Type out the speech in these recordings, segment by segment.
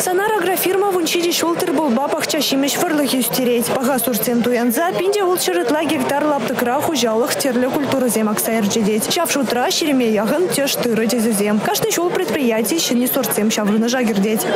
Санар агрофирма вунчиди шултыр был бабах чащимеш фырлых юстереть. Паха сурцем туянза, пинде ул чырытла гектар лаптыкра хужалых терлі культуры земак сайырджедеть. Шав шутра шереме яғын теш тыры зем. Каждый шул предприятий щени сурцем шаврына жагердеть.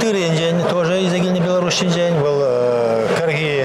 Тырен день тоже изагильный белорусский день был э, карги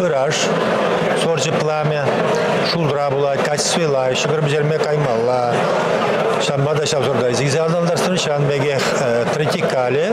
ыраш, сорчы пламя, шулдра была, качествела, еще грабжерме каймалла. Шамбада шавзорда зигзалдандарстын шанбеге э, третикали,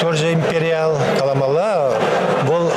соржы империал каламалла, бұл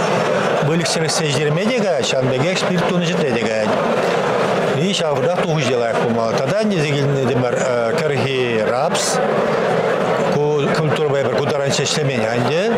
бөліксірік сеждермедегі шанбеге спирт туны жетедегі. И шаврда туғыш делайық болмалы. Тада незегіліне демір карги рапс, культура байбір кударанча ішлемені анде.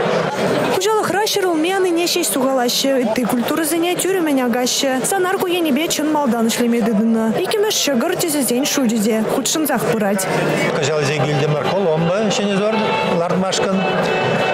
Кужалых рашер улмены нешеш сугалаще. Ты культура зене тюрюмен агаще. Санарку енебе чын малдан ишлемедідіні. Икемеш шығыр тезезен шудиде. Худшынзақ пырать. Кажал зегилде мар Коломба, шене зор лартмашкан.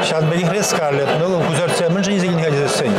Шан бедих рез скарлет, ну кузорцем мын жени зегилне гадезесен.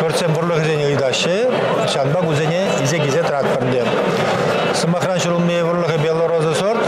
Сорцем бурлых зене идаше, шан ба гузене изе гизе трат пардем. Сымахран шурулме бурлых белороза сорт,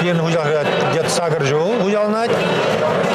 пирин хужал где-то сагар жол хужалнать.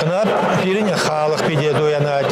Кнап пирин халық пиде дуянать.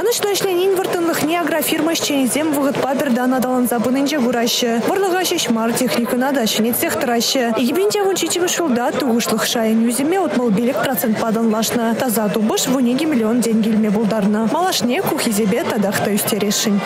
Аны что ишленин выртынлых не агрофирма зем выгод пабердан адалан забынынче гураще. Бурлыга шешмар техникына да шенет сехтыраще. Егибинче вунчичевы шулда тугушлых шайын юземе отмал белек процент падан лашна. Таза тубыш вунеги миллион деньги булдарна. Малашне кухизебе тадахта юстерешин.